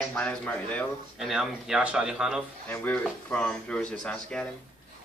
My name is Martin Dale, And I'm Yasha Alihanov. and we're from Georgia Science Academy.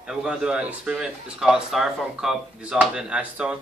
And we're going to do an experiment. It's called styrofoam cup dissolved in acetone.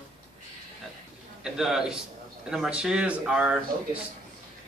And the, and the materials are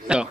No.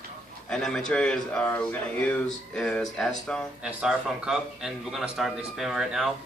And the materials are we're gonna use is acetone. a styrofoam cup. And we're going to start the experiment right now.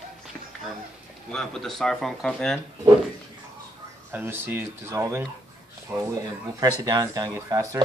And we're going to put the styrofoam cup in. As we see, it's dissolving. Well, we, we'll press it down, it's going to get faster.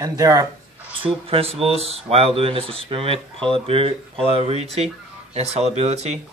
And there are two principles while doing this experiment polarity and solubility.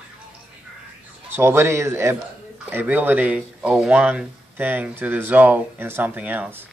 Solubility is ab- ability of one thing to dissolve in something else.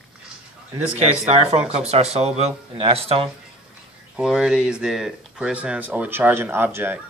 In this case, styrofoam cups are soluble in acetone. Polarity is the presence of a charging object.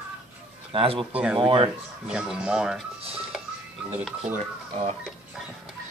Now as we put Yeah, we more, can- we can put more. a little bit cooler. Uh,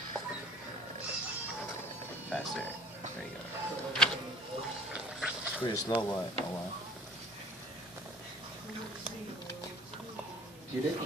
oh. You did?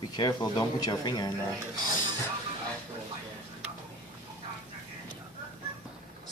Be careful, don't put your finger in there.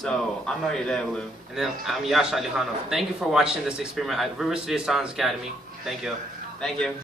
So, I'm Mario Devlu. and then I'm Yasha Alihanov. Thank you for watching this experiment at River City Science Academy. Thank you. Thank you.